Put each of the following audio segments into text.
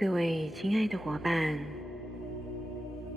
各位亲爱的伙伴，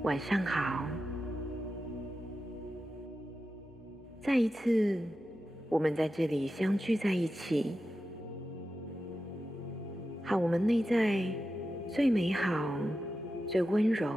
晚上好！再一次，我们在这里相聚在一起，和我们内在最美好、最温柔、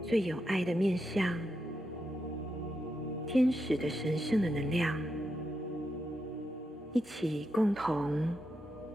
最有爱的面相——天使的神圣的能量，一起共同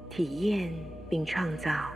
体验并创造。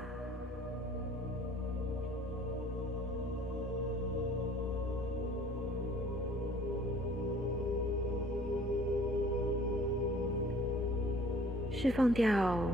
释放掉，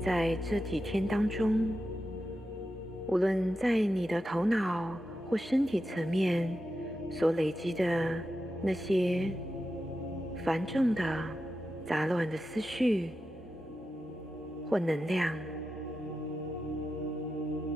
在这几天当中，无论在你的头脑或身体层面所累积的那些繁重的、杂乱的思绪或能量，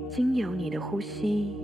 经由你的呼吸，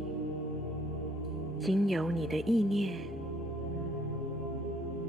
经由你的意念，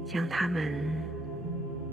将它们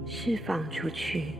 释放出去。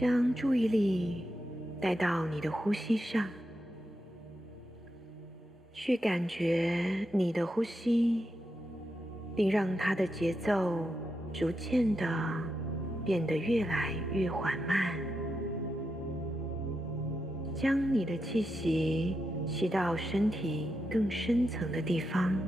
将注意力带到你的呼吸上，去感觉你的呼吸，并让它的节奏逐渐的变得越来越缓慢。将你的气息吸到身体更深层的地方。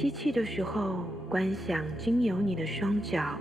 吸气的时候，观想经由你的双脚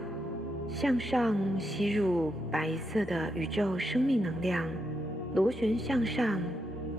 向上吸入白色的宇宙生命能量，螺旋向上，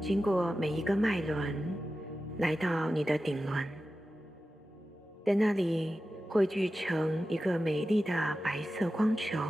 经过每一个脉轮，来到你的顶轮，在那里汇聚成一个美丽的白色光球。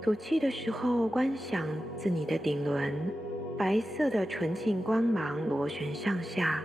吐气的时候，观想自你的顶轮，白色的纯净光芒螺旋向下。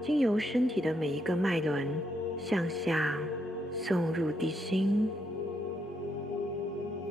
经由身体的每一个脉轮向下送入地心，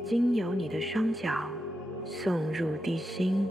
经由你的双脚送入地心。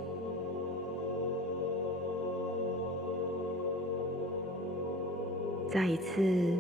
再一次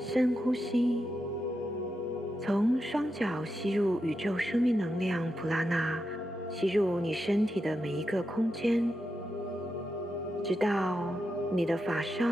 深呼吸，从双脚吸入宇宙生命能量普拉纳，吸入你身体的每一个空间，直到。你的发梢、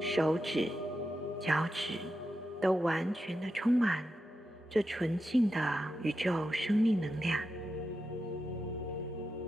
手指、脚趾都完全的充满这纯净的宇宙生命能量。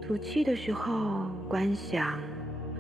吐气的时候，观想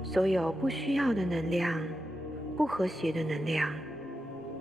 所有不需要的能量、不和谐的能量，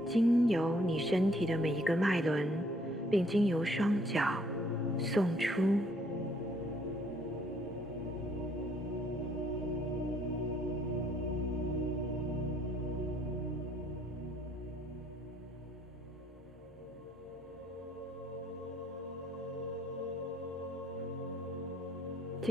经由你身体的每一个脉轮，并经由双脚送出。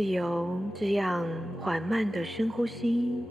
自由这样缓慢的深呼吸，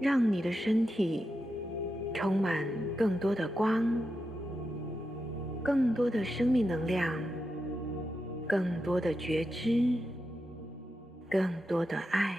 让你的身体充满更多的光、更多的生命能量、更多的觉知、更多的爱。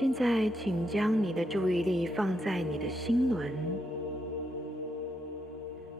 现在，请将你的注意力放在你的心轮，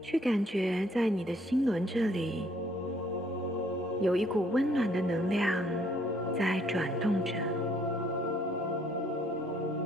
去感觉在你的心轮这里有一股温暖的能量在转动着，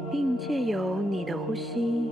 并借由你的呼吸、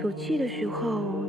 吐气的时候，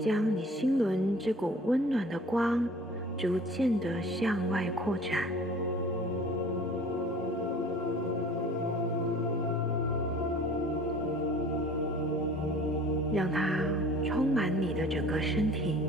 将你心轮这股温暖的光逐渐的向外扩展。让它充满你的整个身体，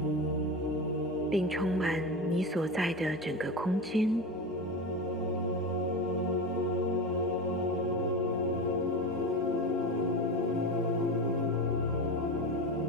并充满你所在的整个空间。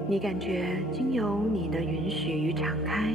你感觉经由你的允许与敞开，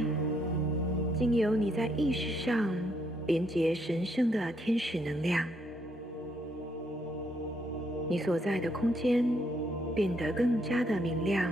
经由你在意识上连接神圣的天使能量，你所在的空间变得更加的明亮，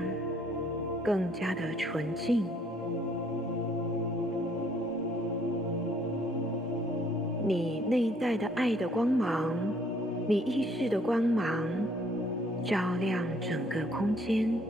更加的纯净。你内在的爱的光芒，你意识的光芒，照亮整个空间。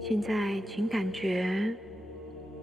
现在，请感觉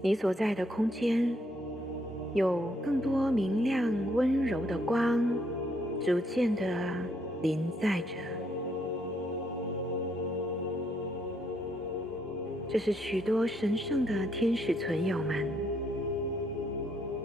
你所在的空间有更多明亮、温柔的光，逐渐的临在着。这是许多神圣的天使存友们、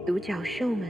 独角兽们、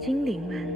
精灵们、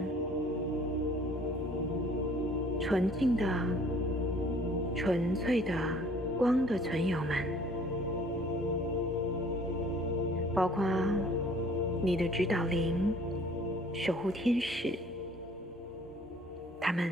纯净的、纯粹的光的存友们，包括你的指导灵、守护天使，他们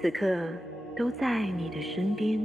此刻都在你的身边。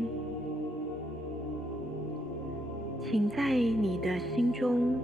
请在你的心中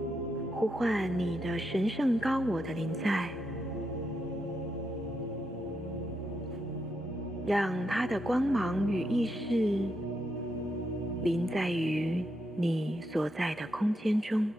呼唤你的神圣高我的临在，让他的光芒与意识临在于你所在的空间中。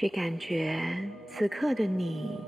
去感觉此刻的你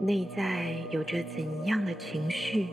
内在有着怎样的情绪，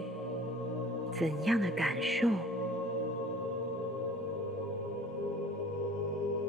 怎样的感受，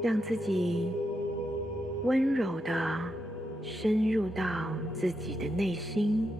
让自己温柔的深入到自己的内心，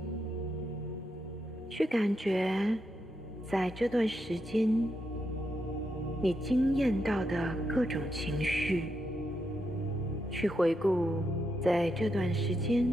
去感觉在这段时间你经验到的各种情绪。去回顾在这段时间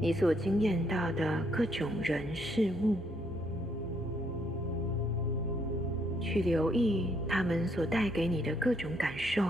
你所经验到的各种人事物，去留意他们所带给你的各种感受，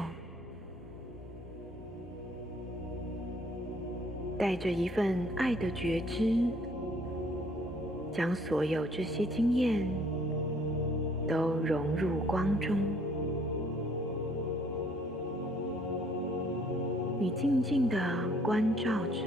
带着一份爱的觉知，将所有这些经验都融入光中。你静静的关照着，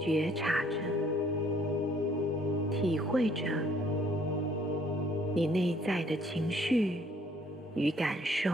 觉察着，体会着你内在的情绪与感受。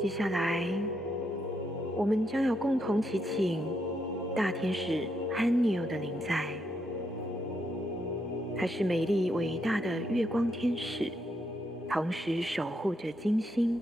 接下来，我们将要共同祈请大天使安尼欧的灵在。他是美丽伟大的月光天使，同时守护着金星。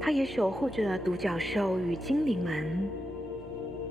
他也守护着独角兽与精灵们，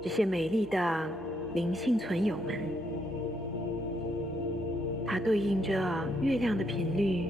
这些美丽的灵性存有们。它对应着月亮的频率，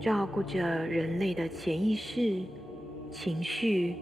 照顾着人类的潜意识、情绪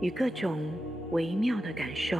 与各种微妙的感受。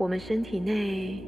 我们身体内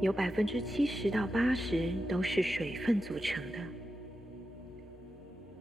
有百分之七十到八十都是水分组成的，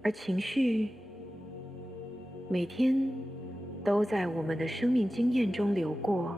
而情绪每天都在我们的生命经验中流过，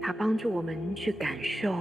它帮助我们去感受、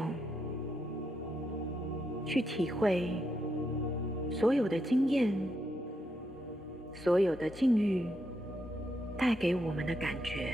去体会所有的经验、所有的境遇带给我们的感觉。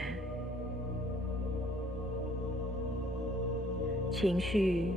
情绪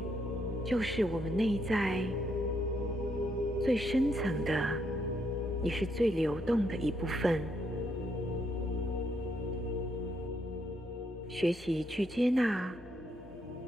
就是我们内在最深层的，也是最流动的一部分。学习去接纳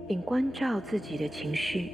并关照自己的情绪，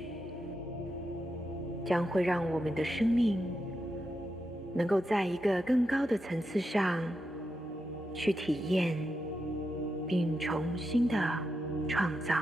将会让我们的生命能够在一个更高的层次上去体验，并重新的创造。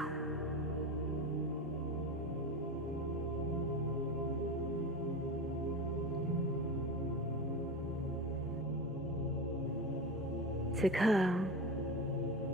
此刻，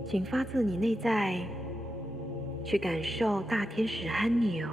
请发自你内在去感受大天使憨牛，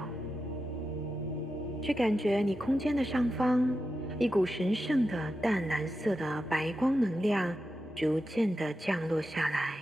去感觉你空间的上方一股神圣的淡蓝色的白光能量逐渐的降落下来，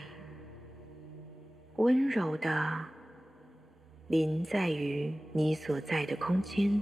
温柔的临在于你所在的空间，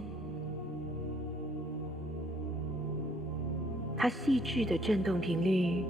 它细致的振动频率。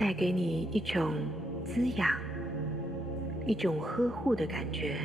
带给你一种滋养，一种呵护的感觉。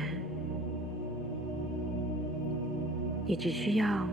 你只需要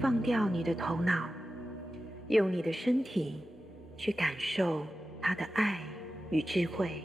放掉你的头脑，用你的身体去感受他的爱与智慧。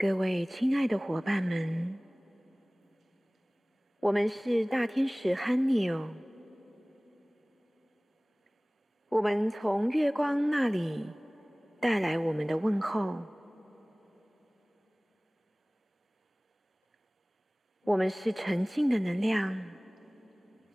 各位亲爱的伙伴们，我们是大天使汉纽，我们从月光那里带来我们的问候。我们是沉静的能量，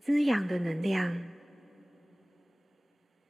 滋养的能量，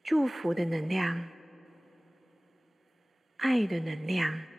祝福的能量，爱的能量。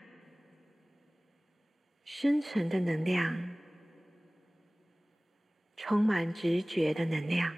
深沉的能量，充满直觉的能量。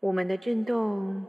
我们的震动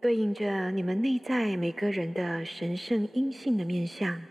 对应着你们内在每个人的神圣阴性的面相，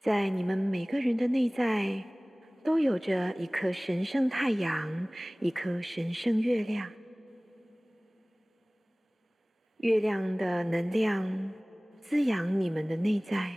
在你们每个人的内在都有着一颗神圣太阳，一颗神圣月亮。月亮的能量滋养你们的内在，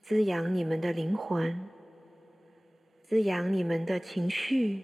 滋养你们的灵魂，滋养你们的情绪，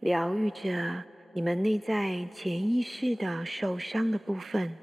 疗愈着你们内在潜意识的受伤的部分。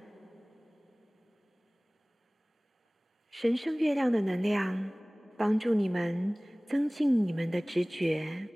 神圣月亮的能量帮助你们增进你们的直觉，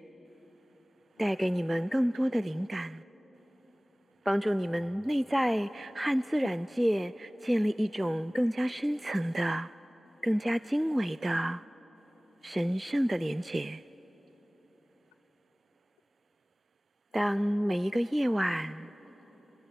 带给你们更多的灵感。帮助你们内在和自然界建立一种更加深层的、更加精微的神圣的连结。当每一个夜晚，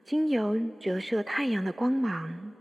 经由折射太阳的光芒，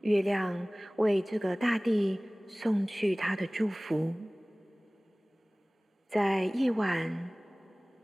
月亮为这个大地送去它的祝福，在夜晚，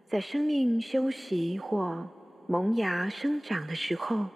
在生命休息或。萌芽生长的时候，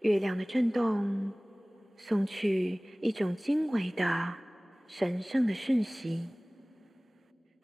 月亮的震动送去一种精微的、神圣的讯息。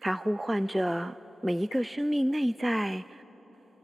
它呼唤着每一个生命内在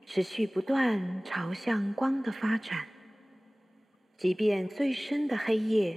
持续不断朝向光的发展，即便最深的黑夜，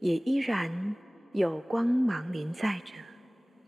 也依然有光芒临在着，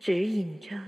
指引着。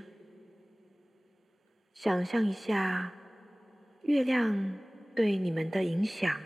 想象一下月亮对你们的影响。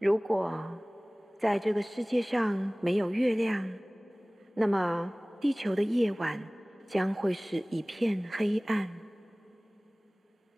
如果在这个世界上没有月亮，那么。地球的夜晚将会是一片黑暗，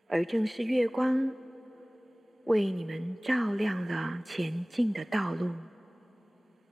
而正是月光为你们照亮了前进的道路。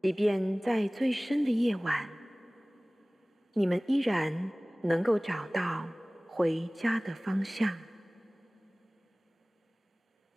即便在最深的夜晚，你们依然能够找到回家的方向。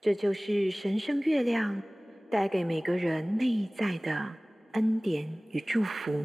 这就是神圣月亮带给每个人内在的恩典与祝福。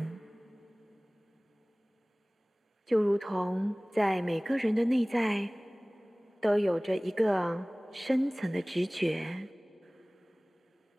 就如同在每个人的内在，都有着一个深层的直觉，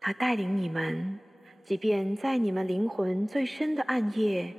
它带领你们，即便在你们灵魂最深的暗夜，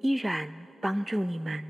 依然帮助你们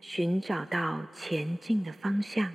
寻找到前进的方向。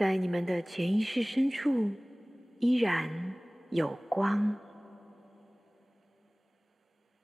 在你们的潜意识深处，依然有光。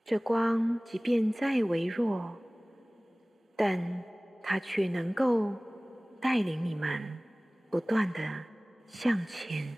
这光即便再微弱，但它却能够带领你们不断的向前。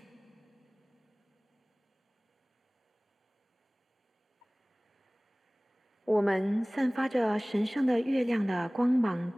我们散发着神圣的月亮的光芒，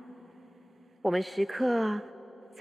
我们时刻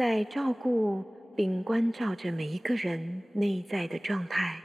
在照顾并关照着每一个人内在的状态。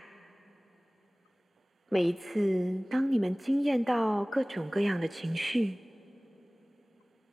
每一次，当你们惊艳到各种各样的情绪，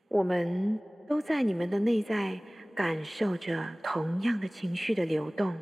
我们都在你们的内在感受着同样的情绪的流动。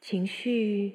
情绪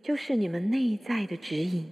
就是你们内在的指引。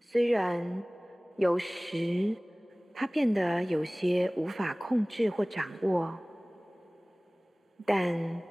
虽然有时它变得有些无法控制或掌握，但。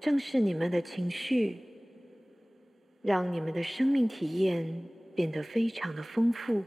正是你们的情绪，让你们的生命体验变得非常的丰富，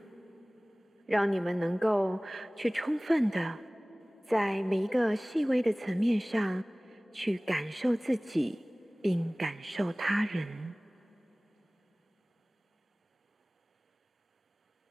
让你们能够去充分的在每一个细微的层面上去感受自己，并感受他人。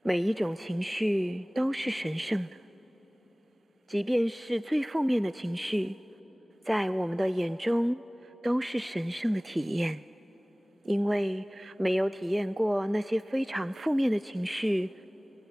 每一种情绪都是神圣的，即便是最负面的情绪，在我们的眼中。都是神圣的体验，因为没有体验过那些非常负面的情绪，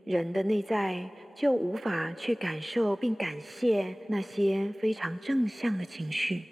人的内在就无法去感受并感谢那些非常正向的情绪。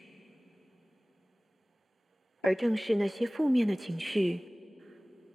而正是那些负面的情绪，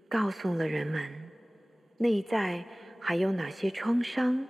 告诉了人们内在还有哪些创伤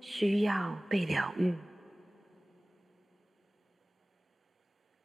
需要被疗愈，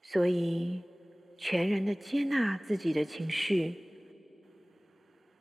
所以。全然的接纳自己的情绪，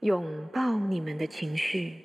拥抱你们的情绪，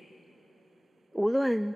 无论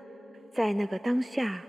在那个当下，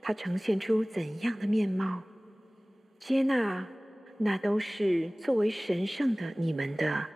它呈现出怎样的面貌，接纳那都是作为神圣的你们的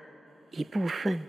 一部分。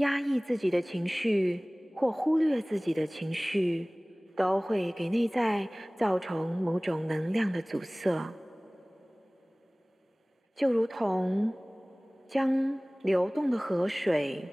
压抑自己的情绪或忽略自己的情绪。都会给内在造成某种能量的阻塞，就如同将流动的河水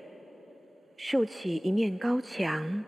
竖起一面高墙，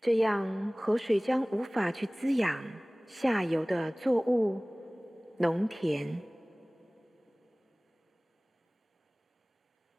这样河水将无法去滋养下游的作物、农田。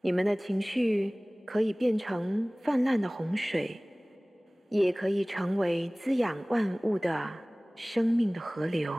你们的情绪可以变成泛滥的洪水。也可以成为滋养万物的生命的河流。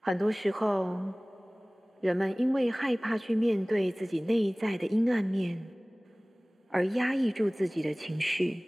很多时候，人们因为害怕去面对自己内在的阴暗面，而压抑住自己的情绪，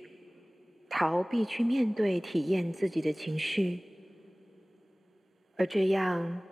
逃避去面对、体验自己的情绪。而这样，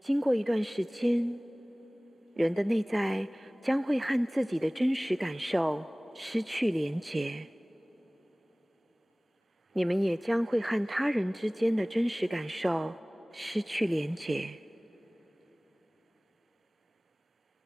经过一段时间，人的内在将会和自己的真实感受。失去连结，你们也将会和他人之间的真实感受失去连结，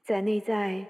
在内在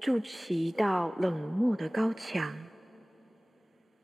筑起一道冷漠的高墙。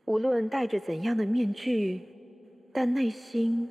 无论戴着怎样的面具，但内心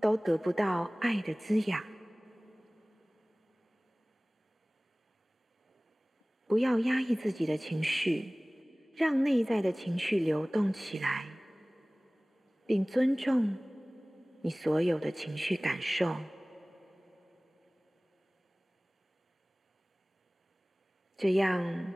都得不到爱的滋养。不要压抑自己的情绪，让内在的情绪流动起来。并尊重你所有的情绪感受，这样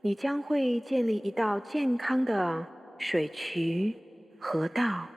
你将会建立一道健康的水渠、河道，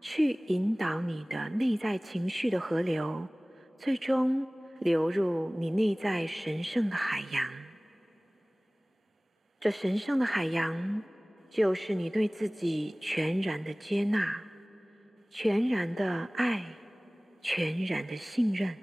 去引导你的内在情绪的河流，最终流入你内在神圣的海洋。这神圣的海洋。就是你对自己全然的接纳，全然的爱，全然的信任。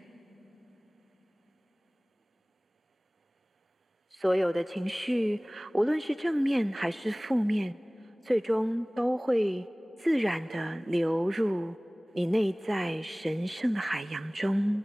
所有的情绪，无论是正面还是负面，最终都会自然的流入你内在神圣的海洋中，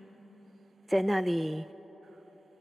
在那里，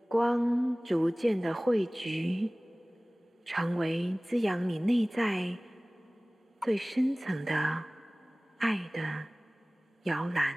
光逐渐的汇聚。成为滋养你内在最深层的爱的摇篮。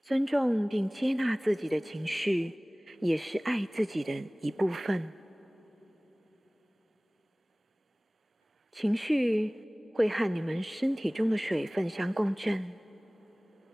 尊重并接纳自己的情绪，也是爱自己的一部分。情绪会和你们身体中的水分相共振，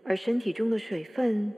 而身体中的水分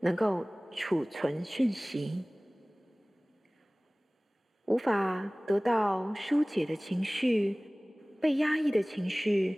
能够。储存讯息，无法得到疏解的情绪，被压抑的情绪，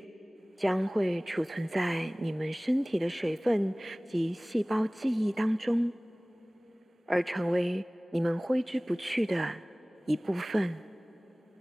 将会储存在你们身体的水分及细胞记忆当中，而成为你们挥之不去的一部分，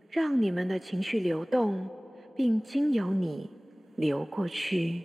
让你们的情绪流动，并经由你流过去，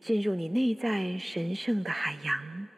进入你内在神圣的海洋。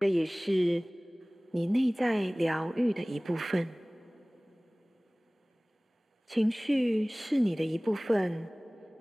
这也是你内在疗愈的一部分。情绪是你的一部分，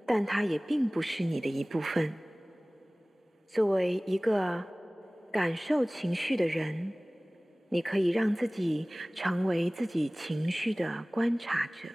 但它也并不是你的一部分。作为一个感受情绪的人，你可以让自己成为自己情绪的观察者，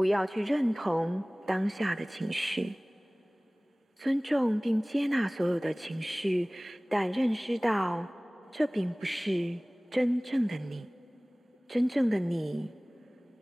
不要去认同当下的情绪。尊重并接纳所有的情绪，但认识到这并不是真正的你。真正的你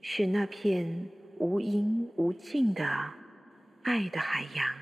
是那片无垠无尽的爱的海洋，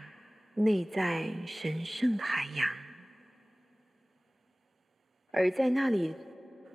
内在神圣的海洋。而在那里，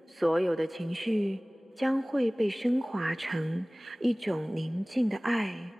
所有的情绪将会被升华成一种宁静的爱，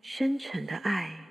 深沉的爱。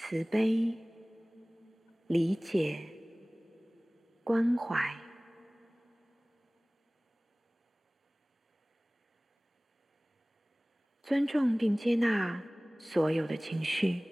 慈悲、理解、关怀，尊重并接纳所有的情绪。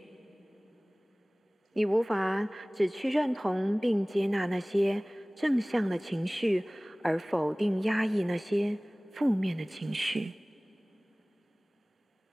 你无法只去认同并接纳那些正向的情绪，而否定压抑那些负面的情绪，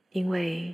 因为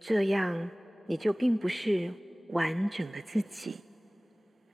这样。你就并不是完整的自己，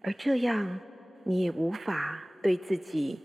而这样你也无法对自己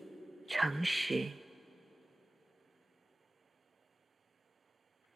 诚实。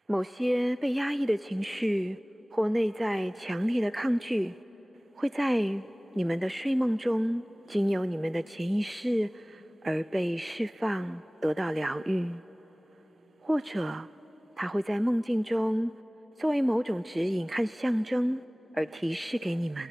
某些被压抑的情绪或内在强烈的抗拒，会在你们的睡梦中经由你们的潜意识而被释放，得到疗愈，或者他会在梦境中。作为某种指引和象征而提示给你们，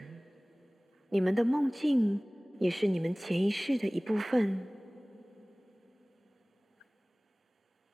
你们的梦境也是你们潜意识的一部分。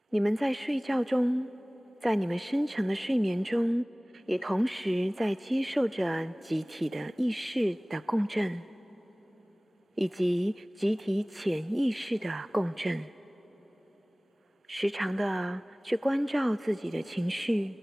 你们在睡觉中，在你们深层的睡眠中，也同时在接受着集体的意识的共振，以及集体潜意识的共振。时常的去关照自己的情绪。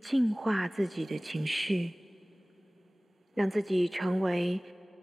净化自己的情绪，让自己成为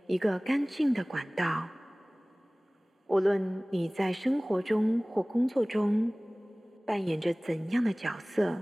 一个干净的管道，无论你在生活中或工作中扮演着怎样的角色，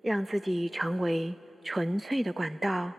让自己成为纯粹的管道，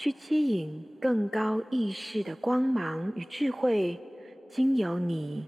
去接引更高意识的光芒与智慧，经由你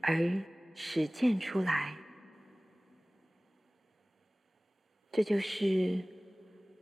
而实践出来。这就是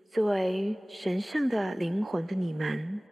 作为神圣的灵魂的你们，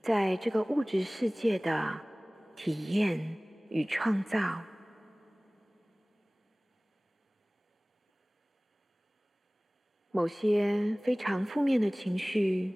在这个物质世界的。体验与创造，某些非常负面的情绪，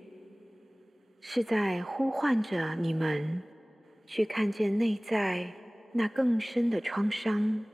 是在呼唤着你们去看见内在那更深的创伤。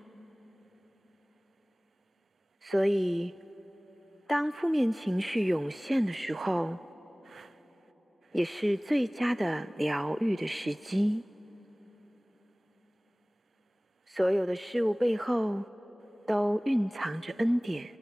所以，当负面情绪涌现的时候，也是最佳的疗愈的时机。所有的事物背后都蕴藏着恩典。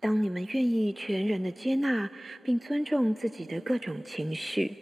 当你们愿意全然的接纳并尊重自己的各种情绪，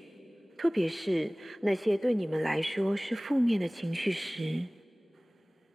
特别是那些对你们来说是负面的情绪时，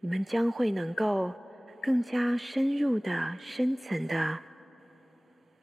你们将会能够更加深入的、深层的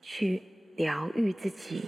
去疗愈自己，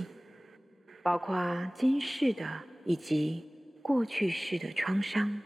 包括今世的以及过去式的创伤。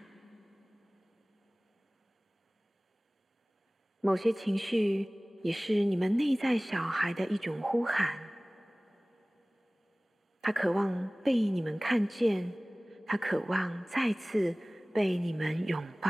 某些情绪也是你们内在小孩的一种呼喊，他渴望被你们看见，他渴望再次被你们拥抱。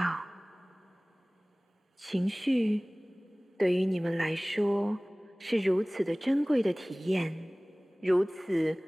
情绪对于你们来说是如此的珍贵的体验，如此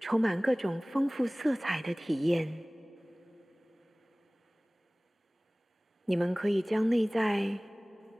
充满各种丰富色彩的体验。你们可以将内在。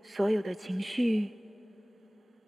所有的情绪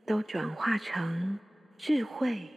都转化成智慧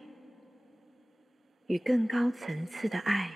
与更高层次的爱，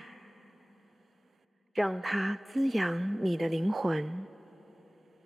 让它滋养你的灵魂，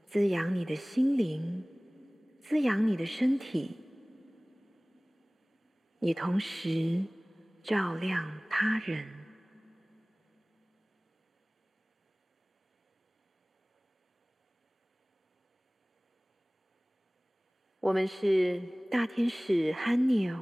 滋养你的心灵，滋养你的身体，也同时照亮他人。我们是大天使汉尼尔，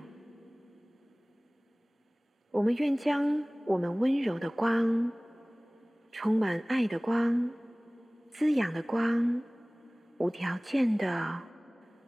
我们愿将我们温柔的光、充满爱的光、滋养的光、无条件的、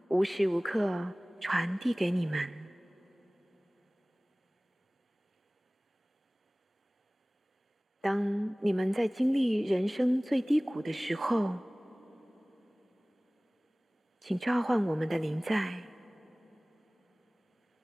无时无刻传递给你们。当你们在经历人生最低谷的时候，请召唤我们的灵在，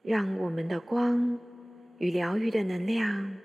让我们的光与疗愈的能量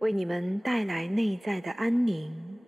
为你们带来内在的安宁。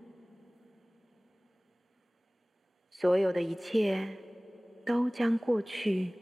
所有的一切都将过去，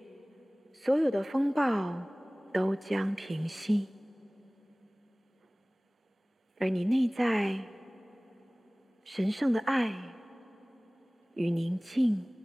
所有的风暴都将平息，而你内在神圣的爱与宁静。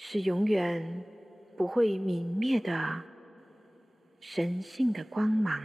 是永远不会泯灭的神性的光芒。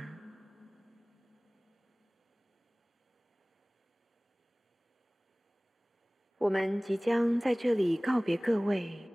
我们即将在这里告别各位，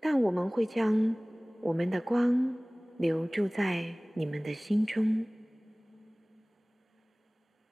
但我们会将我们的光留住在你们的心中。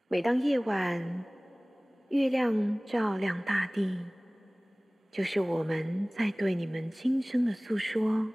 每当夜晚，月亮照亮大地。就是我们在对你们轻声的诉说，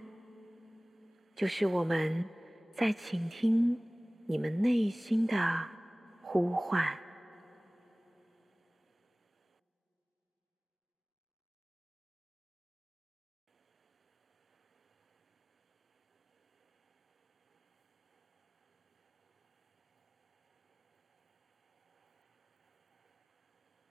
就是我们在倾听你们内心的呼唤。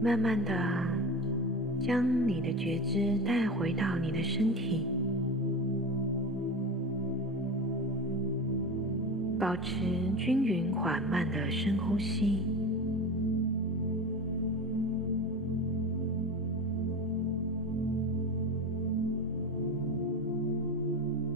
慢慢的将你的觉知带回到你的身体，保持均匀缓慢的深呼吸，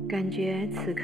感觉此刻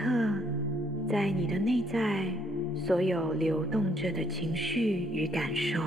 在你的内在所有流动着的情绪与感受。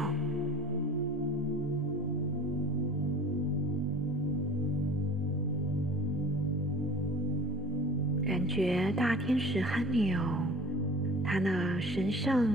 觉大天使汉纽，他那神圣、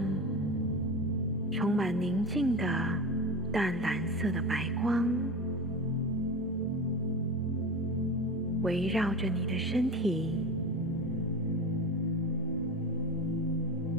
充满宁静的淡蓝色的白光，围绕着你的身体，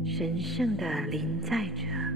神圣的临在着。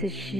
此时，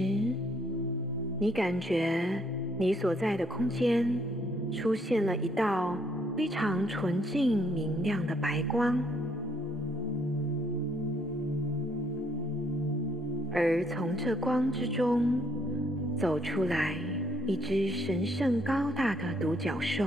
你感觉你所在的空间出现了一道非常纯净明亮的白光，而从这光之中走出来一只神圣高大的独角兽，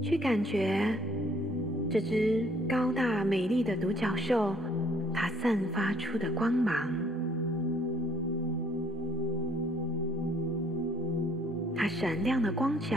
去感觉这只高大美丽的独角兽。它散发出的光芒，它闪亮的光角，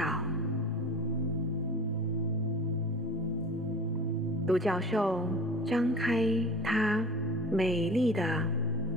独角兽张开它美丽的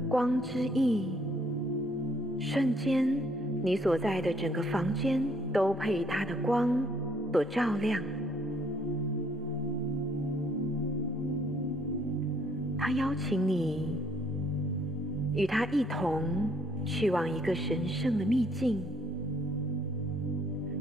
光之翼，瞬间，你所在的整个房间都被它的光所照亮。请你与他一同去往一个神圣的秘境。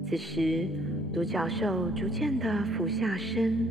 此时，独角兽逐渐的俯下身，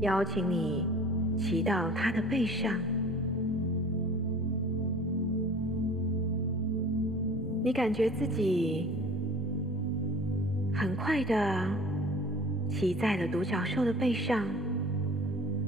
邀请你骑到他的背上。你感觉自己很快的骑在了独角兽的背上，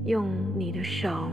用你的手。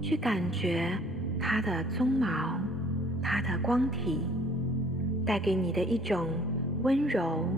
去感觉它的鬃毛，它的光体带给你的一种温柔、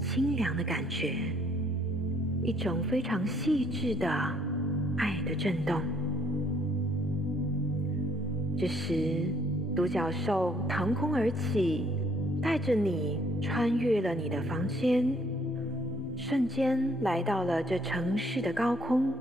清凉的感觉，一种非常细致的爱的震动。这时，独角兽腾空而起，带着你穿越了你的房间，瞬间来到了这城市的高空。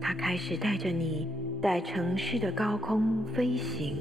它开始带着你。在城市的高空飞行，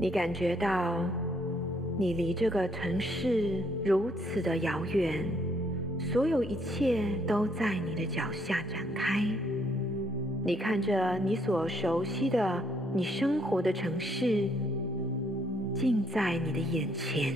你感觉到你离这个城市如此的遥远，所有一切都在你的脚下展开。你看着你所熟悉的、你生活的城市，近在你的眼前，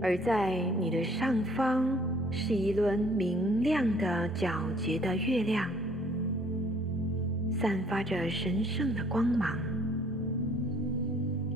而在你的上方。是一轮明亮的、皎洁的月亮，散发着神圣的光芒。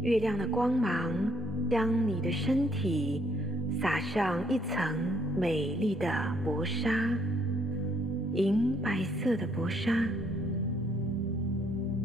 月亮的光芒将你的身体洒上一层美丽的薄纱，银白色的薄纱。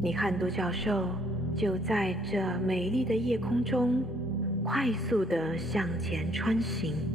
你看独角兽就在这美丽的夜空中快速的向前穿行。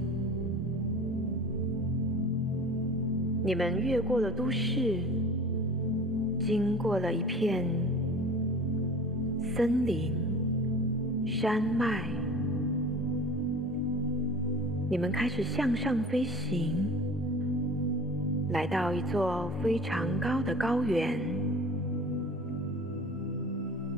你们越过了都市，经过了一片森林、山脉，你们开始向上飞行，来到一座非常高的高原。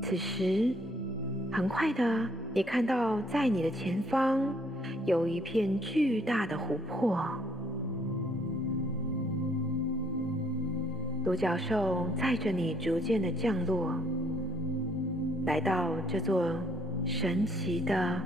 此时，很快的，你看到在你的前方有一片巨大的湖泊。独角兽载着你逐渐的降落，来到这座神奇的、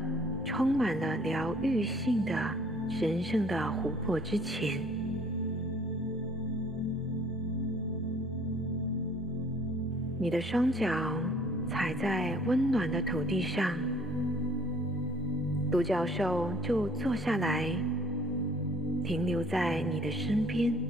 充满了疗愈性的神圣的湖泊之前。你的双脚踩在温暖的土地上，独角兽就坐下来，停留在你的身边。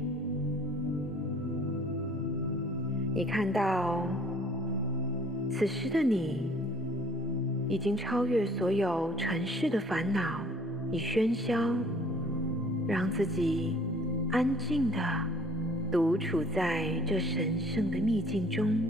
你看到，此时的你已经超越所有尘世的烦恼与喧嚣，让自己安静的独处在这神圣的秘境中。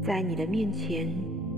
在你的面前。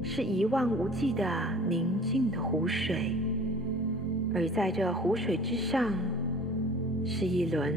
是一望无际的宁静的湖水，而在这湖水之上，是一轮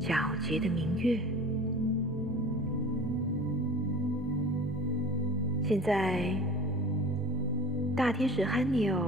皎洁的明月。现在，大天使汉尼欧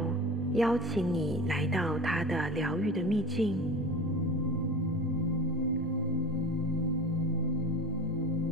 邀请你来到他的疗愈的秘境，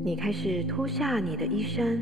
你开始脱下你的衣衫。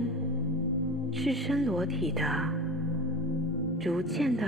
赤身裸体的，逐渐的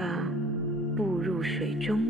步入水中，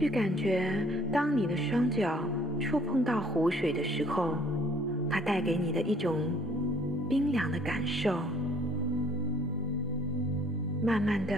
去感觉当你的双脚触碰到湖水的时候，它带给你的一种冰凉的感受。慢慢的，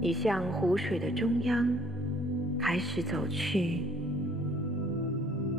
你向湖水的中央开始走去。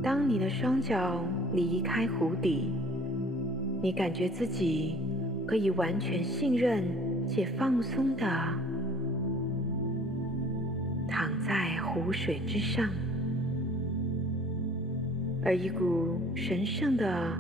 当你的双脚离开湖底。你感觉自己可以完全信任且放松的躺在湖水之上，而一股神圣的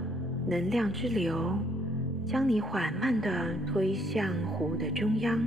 能量之流将你缓慢的推向湖的中央。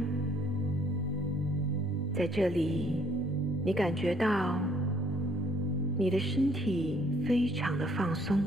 在这里，你感觉到你的身体非常的放松。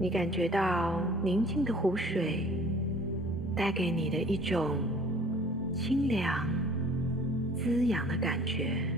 你感觉到宁静的湖水带给你的一种清凉、滋养的感觉。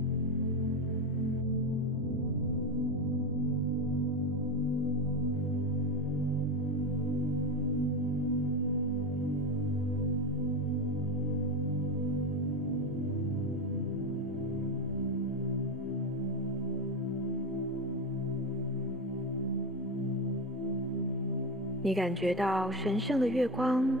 你感觉到神圣的月光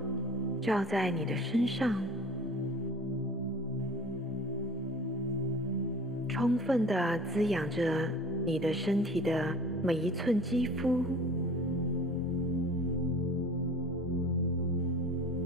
照在你的身上，充分的滋养着你的身体的每一寸肌肤，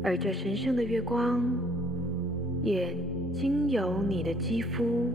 而这神圣的月光也经由你的肌肤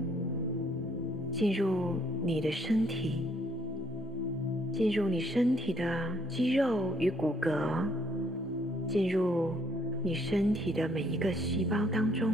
进入你的身体。进入你身体的肌肉与骨骼，进入你身体的每一个细胞当中，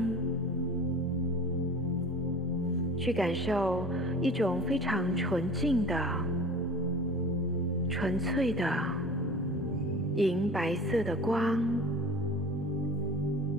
去感受一种非常纯净的、纯粹的银白色的光，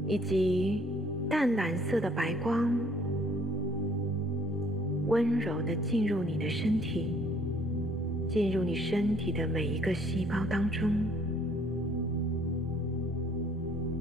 以及淡蓝色的白光，温柔的进入你的身体。进入你身体的每一个细胞当中，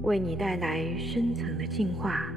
为你带来深层的净化。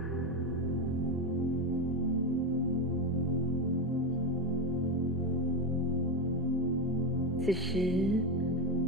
此时，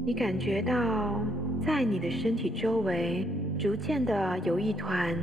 你感觉到在你的身体周围，逐渐的有一团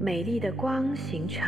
美丽的光形成。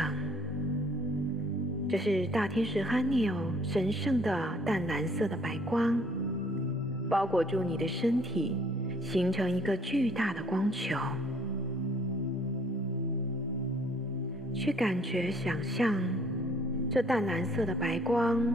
这是大天使哈尼欧神圣的淡蓝色的白光，包裹住你的身体，形成一个巨大的光球。去感觉、想象这淡蓝色的白光，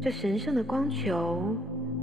这神圣的光球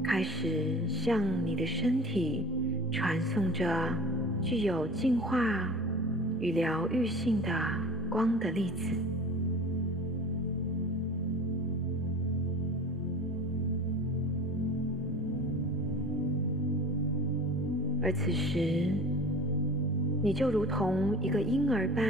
开始向你的身体传送着具有净化与疗愈性的光的粒子。而此时，你就如同一个婴儿般，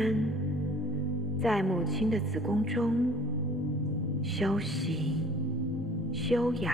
在母亲的子宫中休息、休养。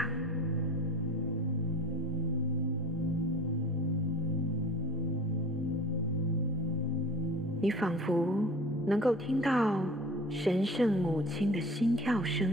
你仿佛能够听到神圣母亲的心跳声，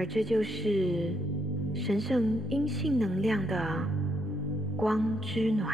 而这就是神圣阴性能量的光之暖，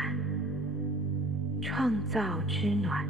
创造之暖。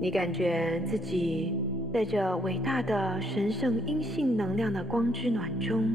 你感觉自己在这伟大的神圣阴性能量的光之暖中，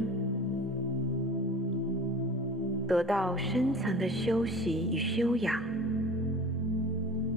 得到深层的休息与修养，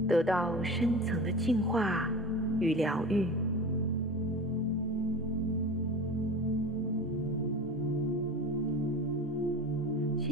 得到深层的净化与疗愈。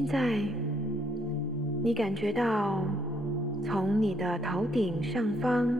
现在，你感觉到从你的头顶上方。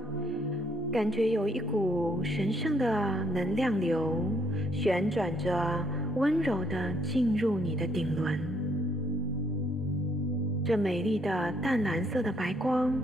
感觉有一股神圣的能量流旋转着，温柔地进入你的顶轮。这美丽的淡蓝色的白光，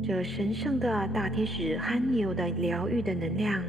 这神圣的大天使憨牛的疗愈的能量，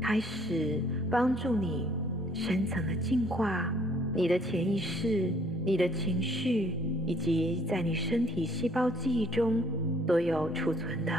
开始帮助你深层的净化你的潜意识、你的情绪，以及在你身体细胞记忆中所有储存的。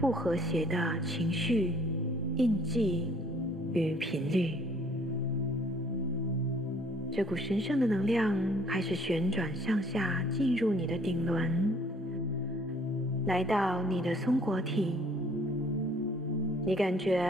不和谐的情绪、印记与频率，这股神圣的能量开始旋转向下，进入你的顶轮，来到你的松果体。你感觉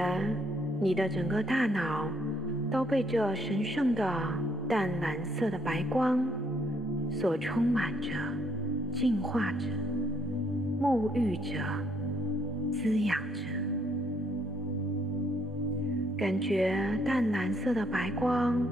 你的整个大脑都被这神圣的淡蓝色的白光所充满着、净化着、沐浴着。滋养着，感觉淡蓝色的白光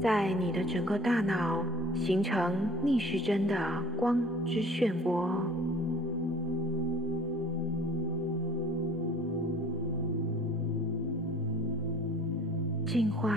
在你的整个大脑形成逆时针的光之漩涡，净化、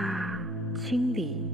清理，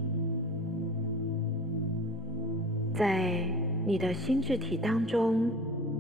在你的心智体当中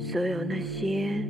所有那些。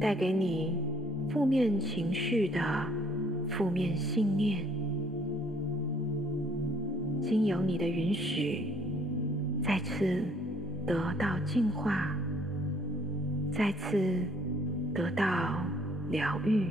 带给你负面情绪的负面信念，经由你的允许，再次得到净化，再次得到疗愈。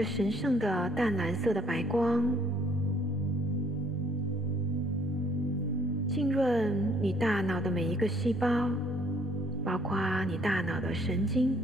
这神圣的淡蓝色的白光，浸润你大脑的每一个细胞，包括你大脑的神经。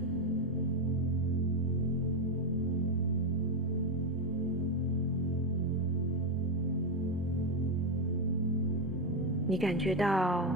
你感觉到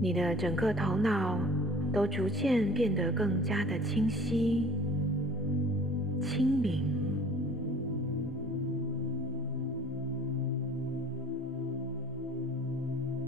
你的整个头脑都逐渐变得更加的清晰。清明、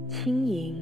轻盈，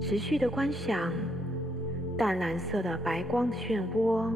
持续的观想淡蓝色的白光的漩涡，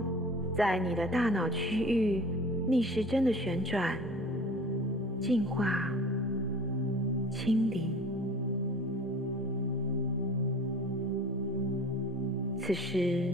在你的大脑区域逆时针的旋转、净化、清理。此时，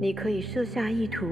你可以设下意图，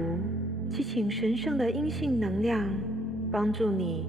祈请神圣的阴性能量帮助你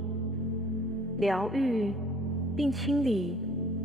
疗愈并清理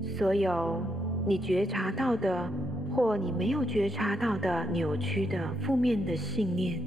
所有你觉察到的或你没有觉察到的扭曲的负面的信念。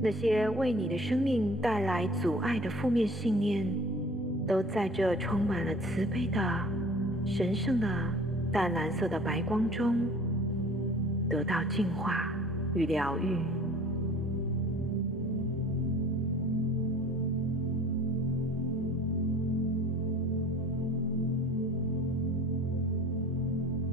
那些为你的生命带来阻碍的负面信念，都在这充满了慈悲的神圣的淡蓝色的白光中。得到净化与疗愈。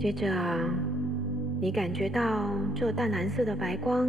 接着，你感觉到这淡蓝色的白光，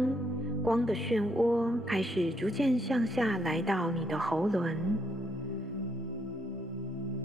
光的漩涡开始逐渐向下来到你的喉轮。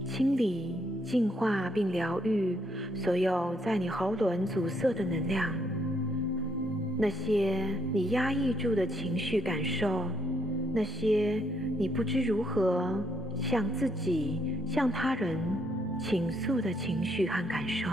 清理、净化并疗愈所有在你喉轮阻塞的能量，那些你压抑住的情绪感受，那些你不知如何向自己、向他人倾诉的情绪和感受，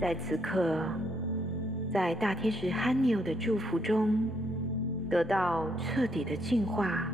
在此刻，在大天使汉纽的祝福中，得到彻底的净化。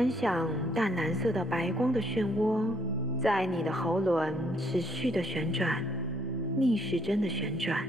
观想淡蓝色的白光的漩涡，在你的喉轮持续的旋转，逆时针的旋转。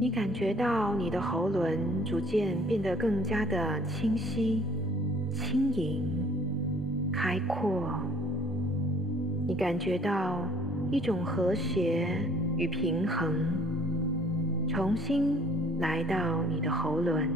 你感觉到你的喉轮逐渐变得更加的清晰、轻盈、开阔。你感觉到一种和谐与平衡，重新来到你的喉轮。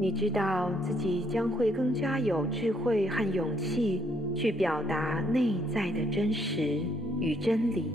你知道自己将会更加有智慧和勇气去表达内在的真实与真理。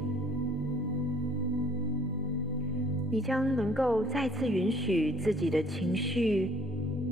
你将能够再次允许自己的情绪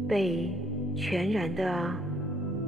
被全然的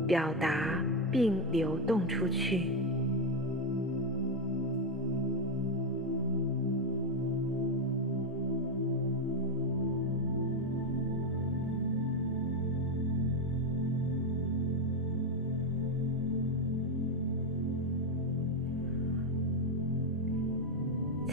表达并流动出去。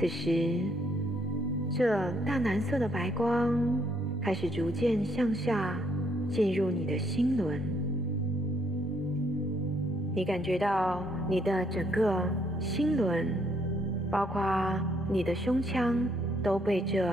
此时，这淡蓝色的白光开始逐渐向下进入你的心轮。你感觉到你的整个心轮，包括你的胸腔，都被这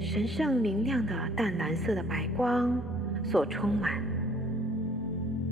神圣明亮的淡蓝色的白光所充满。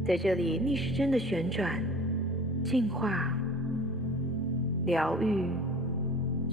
在这里，逆时针的旋转、净化、疗愈。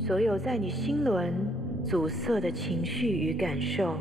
所有在你心轮阻塞的情绪与感受，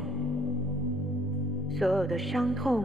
所有的伤痛，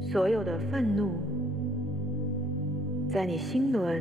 所有的愤怒，在你心轮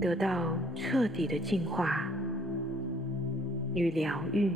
得到彻底的净化与疗愈。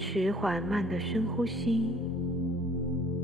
持缓慢的深呼吸，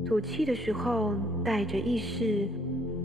吐气的时候带着意识，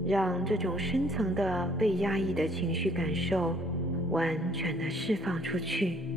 让这种深层的被压抑的情绪感受完全的释放出去。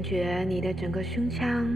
感觉你的整个胸腔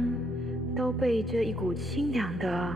都被这一股清凉的，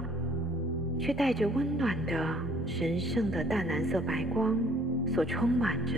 却带着温暖的神圣的淡蓝色白光所充满着、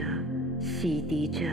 洗涤着、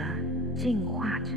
净化着。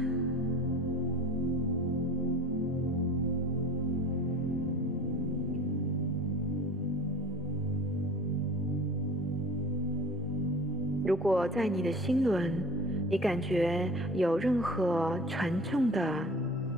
如果在你的心轮，你感觉有任何沉重的、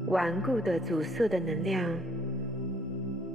顽固的阻塞的能量，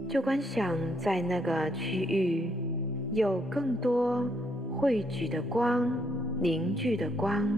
就观想在那个区域有更多汇聚的光、凝聚的光，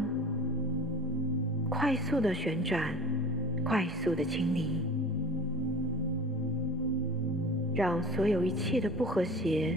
快速的旋转，快速的清理，让所有一切的不和谐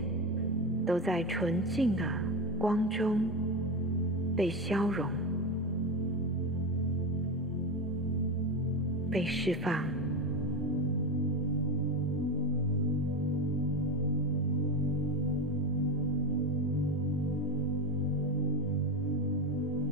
都在纯净的光中被消融。被释放，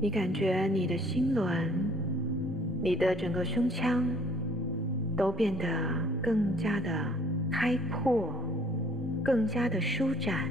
你感觉你的心轮你的整个胸腔都变得更加的开阔，更加的舒展，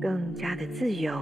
更加的自由，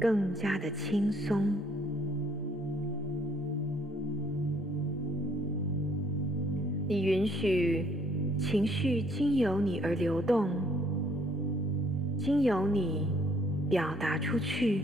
更加的轻松。你允许情绪经由你而流动，经由你表达出去。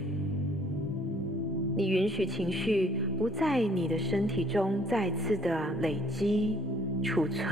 你允许情绪不在你的身体中再次的累积、储存，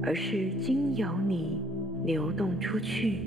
而是经由你流动出去。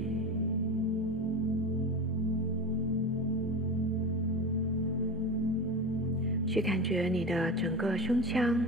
去感觉你的整个胸腔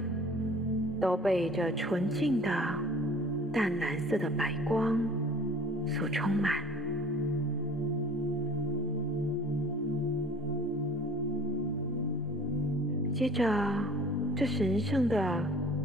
都被这纯净的淡蓝色的白光所充满。接着，这神圣的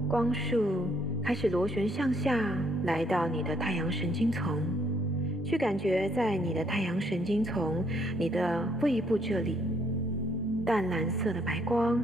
光束开始螺旋向下，来到你的太阳神经丛，去感觉在你的太阳神经丛、你的胃部这里，淡蓝色的白光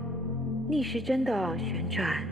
逆时针的旋转，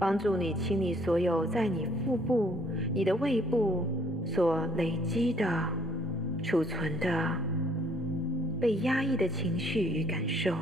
帮助你清理所有在你腹部、你的胃部所累积的、储存的、被压抑的情绪与感受。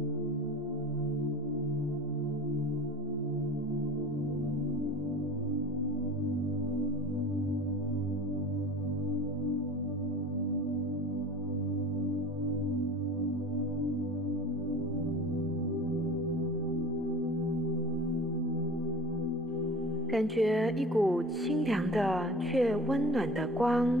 觉一股清凉的却温暖的光，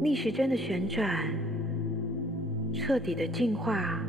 逆时针的旋转，彻底的净化、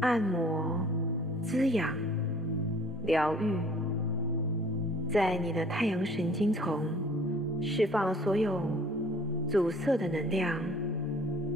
按摩、滋养、疗愈，在你的太阳神经丛释放所有阻塞的能量，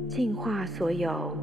净化所有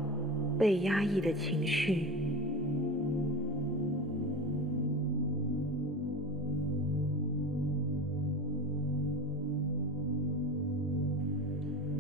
被压抑的情绪。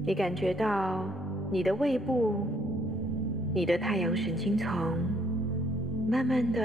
你感觉到你的胃部、你的太阳神经丛慢慢的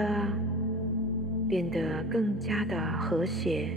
变得更加的和谐，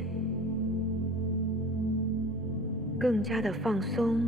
更加的放松，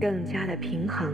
更加的平衡。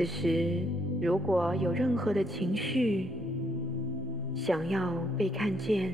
此时，如果有任何的情绪想要被看见，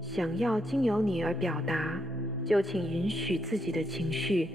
想要经由你而表达，就请允许自己的情绪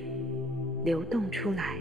流动出来。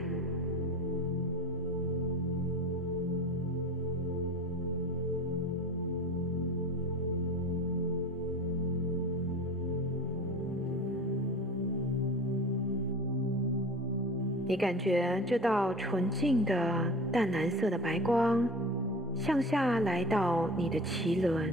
你感觉这道纯净的淡蓝色的白光向下来到你的脐轮，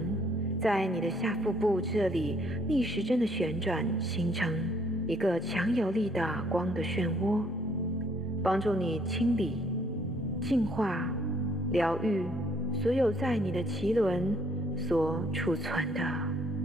在你的下腹部这里逆时针的旋转，形成一个强有力的光的漩涡，帮助你清理、净化、疗愈所有在你的脐轮所储存的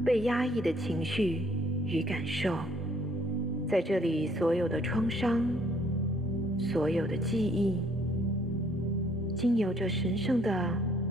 被压抑的情绪与感受，在这里所有的创伤。所有的记忆，经由着神圣的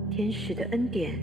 天使的恩典，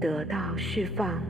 得到释放，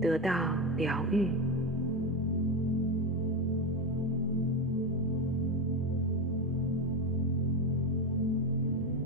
得到疗愈。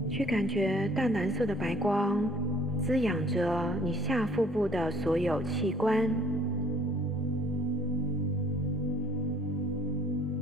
去感觉淡蓝色的白光滋养着你下腹部的所有器官。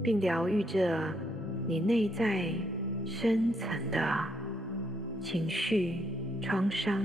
并疗愈着你内在深层的情绪创伤，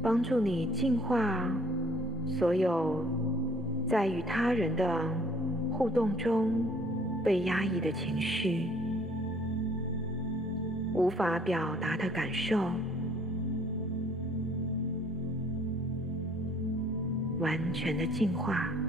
帮助你净化所有在与他人的互动中被压抑的情绪。无法表达的感受，完全的净化。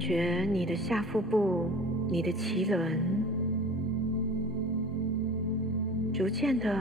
觉你的下腹部、你的脐轮，逐渐的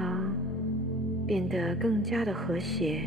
变得更加的和谐，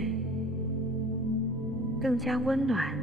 更加温暖，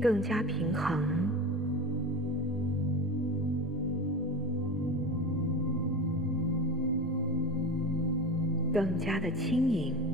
更加平衡，更加的轻盈。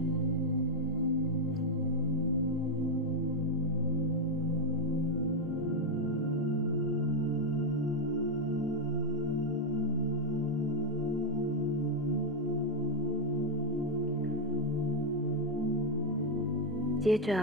这，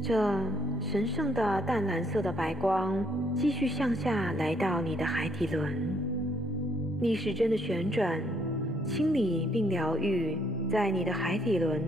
这神圣的淡蓝色的白光继续向下来到你的海底轮，逆时针的旋转，清理并疗愈在你的海底轮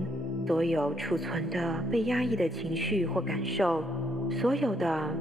所有储存的被压抑的情绪或感受，所有的，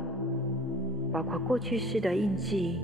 包括过去式的印记，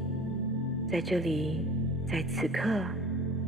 在这里，在此刻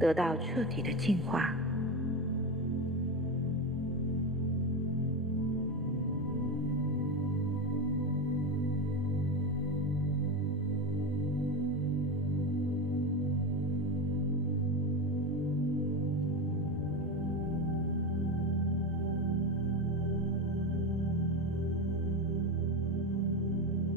得到彻底的净化。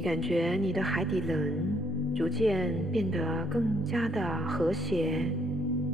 你感觉你的海底轮逐渐变得更加的和谐、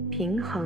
平衡。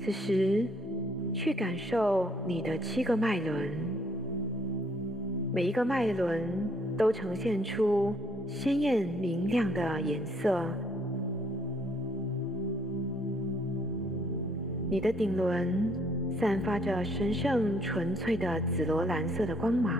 此时，去感受你的七个脉轮，每一个脉轮都呈现出鲜艳明亮的颜色。你的顶轮散发着神圣纯粹的紫罗兰色的光芒，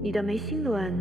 你的眉心轮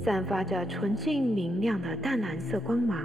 散发着纯净明亮的淡蓝色光芒，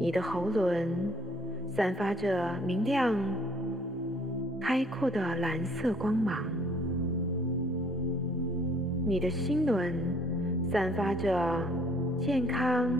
你的喉轮散发着明亮开阔的蓝色光芒，你的心轮散发着健康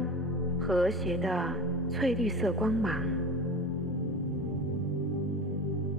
和谐的。翠绿色光芒，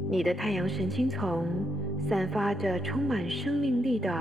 你的太阳神经丛散发着充满生命力的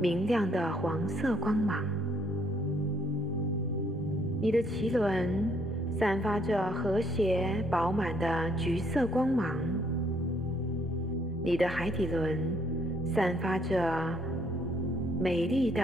明亮的黄色光芒，你的脐轮散发着和谐饱满的橘色光芒，你的海底轮散发着美丽的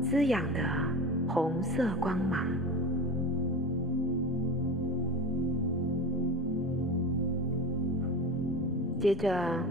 滋养的红色光芒。接着，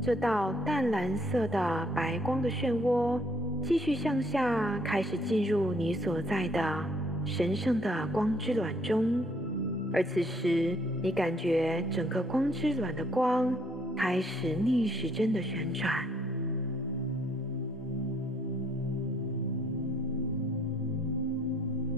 这道淡蓝色的白光的漩涡继续向下，开始进入你所在的神圣的光之卵中。而此时，你感觉整个光之卵的光开始逆时针的旋转，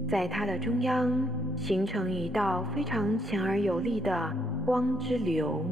在它的中央形成一道非常强而有力的光之流。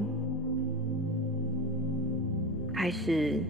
开始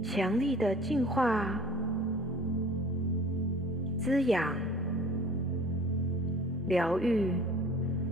强力的净化滋养、疗愈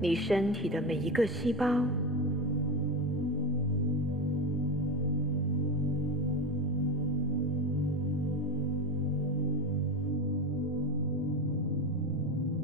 你身体的每一个细胞。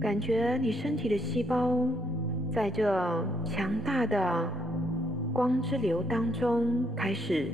感觉你身体的细胞在这强大的光之流当中开始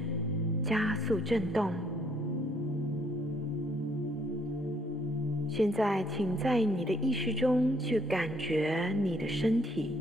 加速震动。现在，请在你的意识中去感觉你的身体，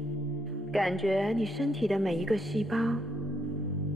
感觉你身体的每一个细胞，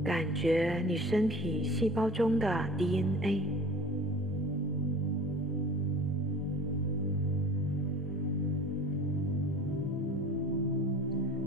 感觉你身体细胞中的 DNA。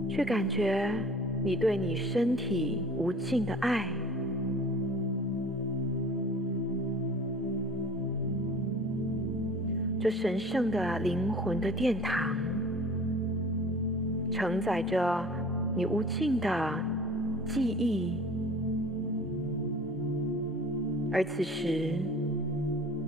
去感觉你对你身体无尽的爱，这神圣的灵魂的殿堂，承载着你无尽的记忆，而此时，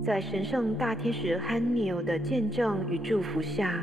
在神圣大天使汉尼欧的见证与祝福下。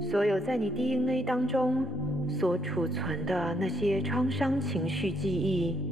所有在你 DNA 当中所储存的那些创伤情绪记忆，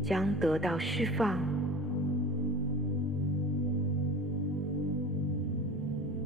将得到释放。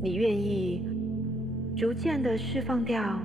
你愿意逐渐的释放掉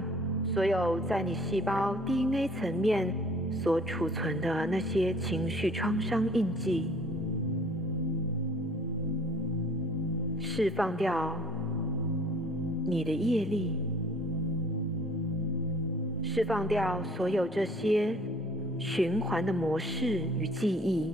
所有在你细胞 DNA 层面所储存的那些情绪创伤印记，释放掉你的业力。释放掉所有这些循环的模式与记忆，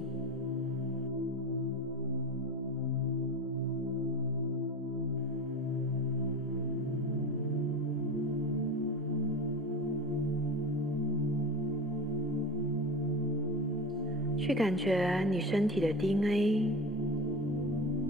感觉你身体的 DNA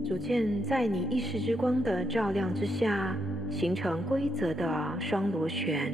逐渐在你意识之光的照亮之下，形成规则的双螺旋。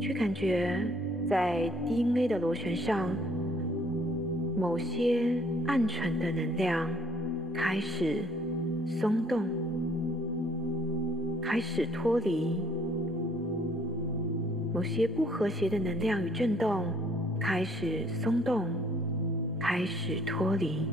去感觉在 DNA 的螺旋上，某些暗沉的能量开始松动，开始脱离；某些不和谐的能量与震动开始松动，开始脱离。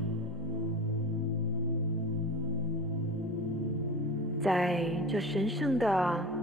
在这神圣的。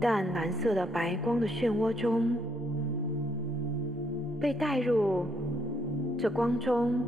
淡蓝色的白光的漩涡中，被带入这光中，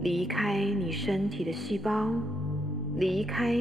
离开你身体的细胞，离开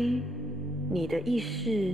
你的意识，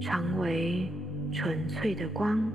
成为纯粹的光。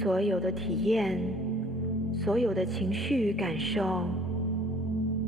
所有的体验，所有的情绪与感受，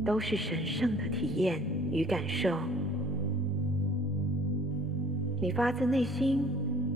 都是神圣的体验。与感受，你发自内心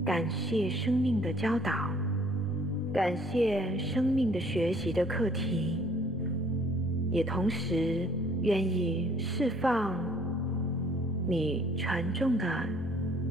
感谢生命的教导，感谢生命的学习的课题，也同时愿意释放你沉重的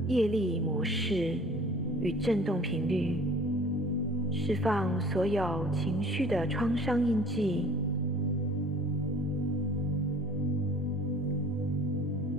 业力模式与振动频率，释放所有情绪的创伤印记。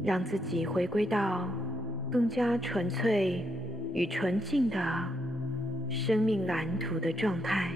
让自己回归到更加纯粹与纯净的生命蓝图的状态。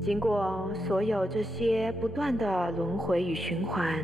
经过所有这些不断的轮回与循环，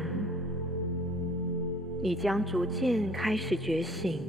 你将逐渐开始觉醒，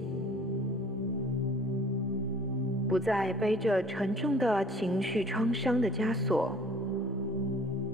不再背着沉重的情绪创伤的枷锁。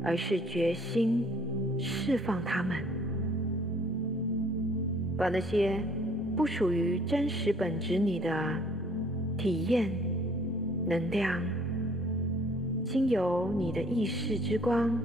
而是决心释放他们，把那些不属于真实本质你的体验能量，经由你的意识之光，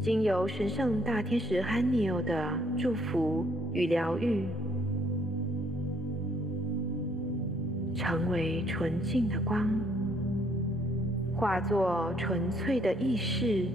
经由神圣大天使汉尼欧的祝福与疗愈，成为纯净的光。化作纯粹的意识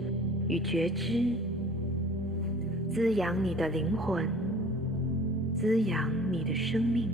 与觉知滋养你的灵魂滋养你的生命。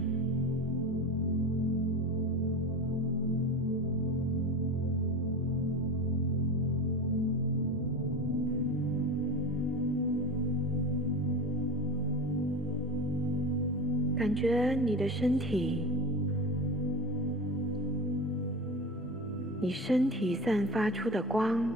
感觉你的身体你身体散发出的光，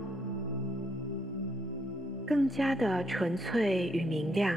更加的纯粹与明亮。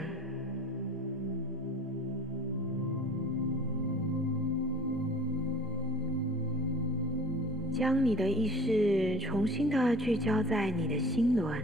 将你的意识重新的聚焦在你的心轮，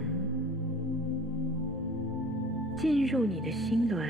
进入你的心轮，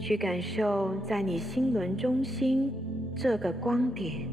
去感受在你心轮中心这个光点，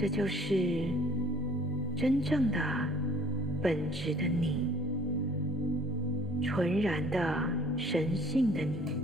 这就是真正的本质的你，纯然的神性的你。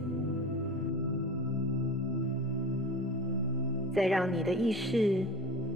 再让你的意识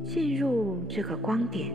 进入这个光点，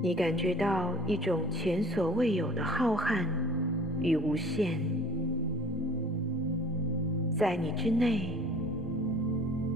你感觉到一种前所未有的浩瀚与无限，在你之内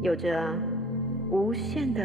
有着无限的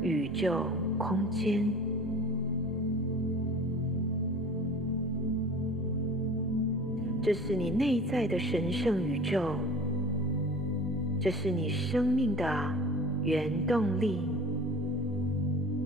宇宙空间。这是你内在的神圣宇宙，这是你生命的原动力，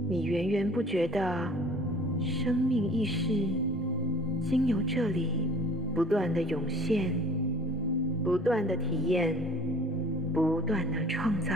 你源源不绝的生命意识，经由这里不断的涌现，不断的体验，不断的创造，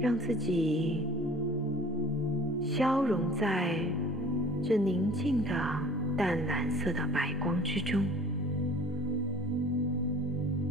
让自己。消融在这宁静的淡蓝色的白光之中，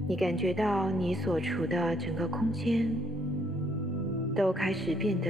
你感觉到你所处的整个空间都开始变得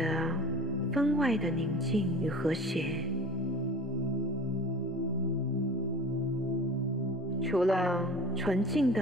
分外的宁静与和谐。除了纯净的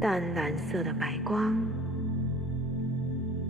淡蓝色的白光，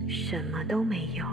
什么都没有。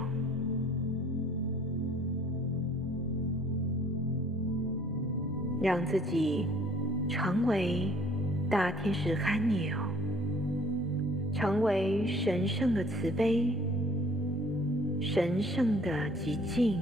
让自己成为大天使汉尼尔，成为神圣的慈悲、神圣的极静、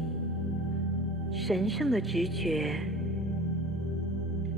神圣的直觉、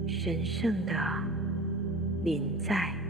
神圣的临在。